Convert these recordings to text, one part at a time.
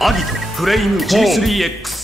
アギトフレイム G3X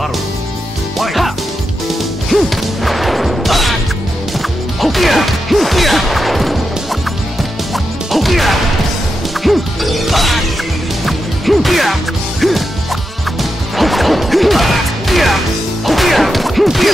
battle. Fight! Ha!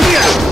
Yeah!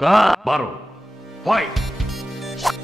Ka Baro. Fight!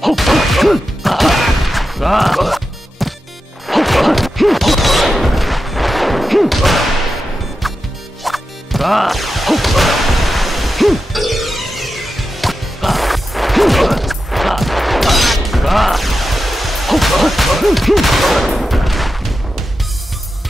Ka Ka Ka Ka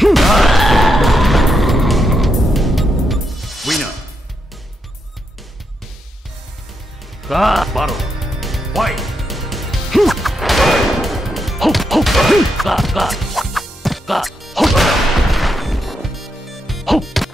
Ka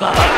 Ah!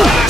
Ah!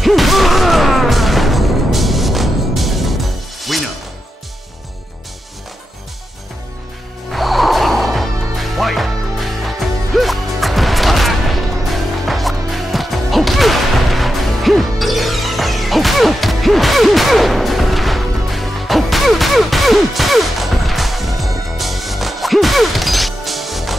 Hmph!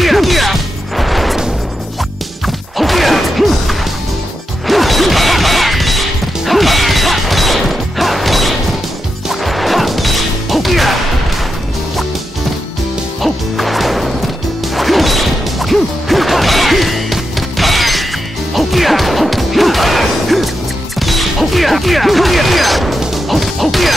Yeah!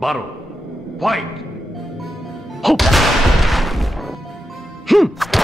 battle. Fight! Hope! Hmph! Hmm.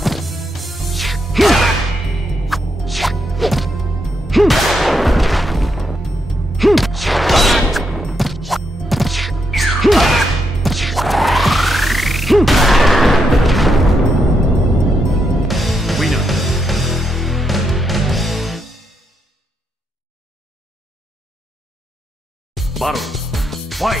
バロン。ファイ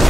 ト。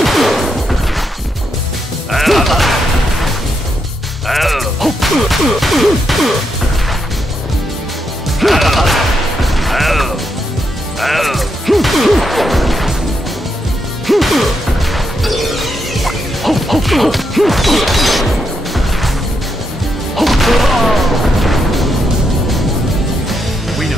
Woo!